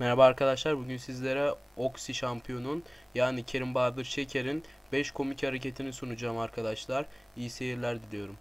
Merhaba arkadaşlar. Bugün sizlere Oksi şampiyonun yani Kerim Bahadır Şeker'in 5 komik hareketini sunacağım arkadaşlar. İyi seyirler diliyorum.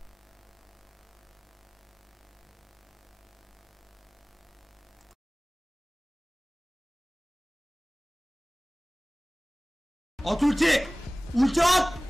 At ulti! Ulti at!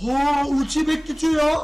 Ha ulti bekletiyor.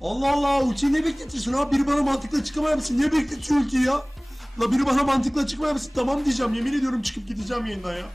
Allah Allah ultiyi ne bekletiyorsun ha? Biri bana mantıklı açıklama yapsın. Niye bekletiyor ultiyi ya? La biri bana mantıklı açıklama yapsın. Tamam diyeceğim. Yemin ediyorum çıkıp gideceğim yayından ya.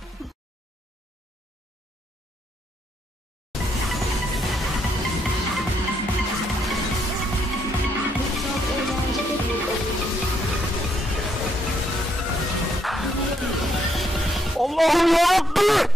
Allahu Yarabbim!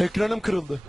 Ekranım kırıldı.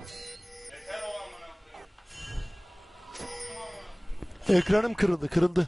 Ekranım kırıldı, kırıldı.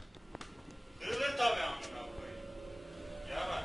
Kırılır tabii amına koyayım. Ya bak.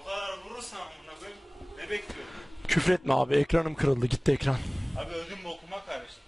O kadar vurursan amına koyayım. Ne bekliyorsun? Küfretme abi, ekranım kırıldı, gitti ekran. Abi ödüm bokuma karıştı.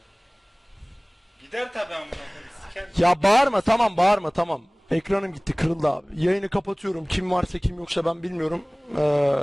Gider tabii amına koyayım. Siker. Ya bağırma, tamam bağırma, tamam. Ekranım gitti, kırıldı abi. Yayını kapatıyorum. Kim varsa kim yoksa ben bilmiyorum. Ee...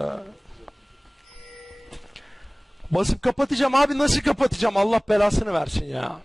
Basıp kapatacağım abi, nasıl kapatacağım? Allah belasını versin ya.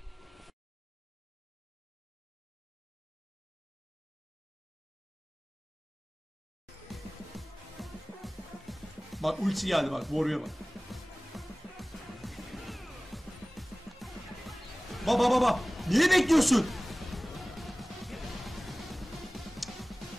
Bak ulti geldi bak. Warrior'a bak. Baba baba. Niye bekliyorsun?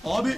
Abi.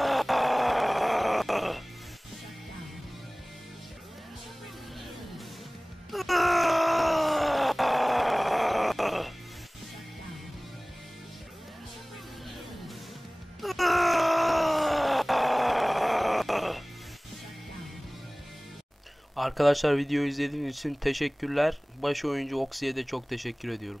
Arkadaşlar videoyu izlediğiniz için teşekkürler. Baş oyuncu Oksi'ye de çok teşekkür ediyorum.